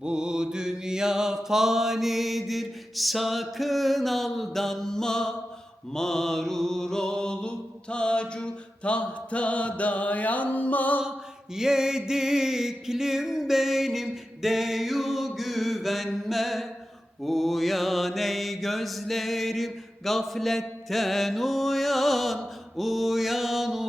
Bu dünya fanidir sakın aldanma. Mağrur olup tacu tahta dayanma. Yedi iklim benim deyu güvenme. Uyan ey gözlerim gafletten uyan. Uyan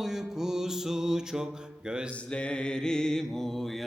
uykusu çok gözlerim uyan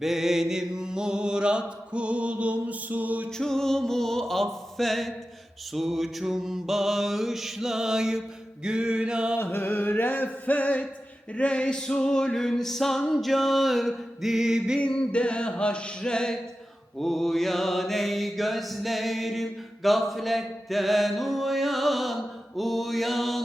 Benim murat kulum suçumu affet Suçum bağışlayıp günahı reffet Resulün sancağı dibinde haşret. Uyan ey gözlerim gafletten uyan. Uyan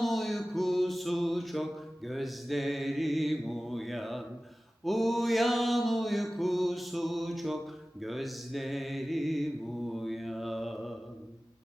uykusu çok gözlerim uyan. Uyan çok gözlerim uyan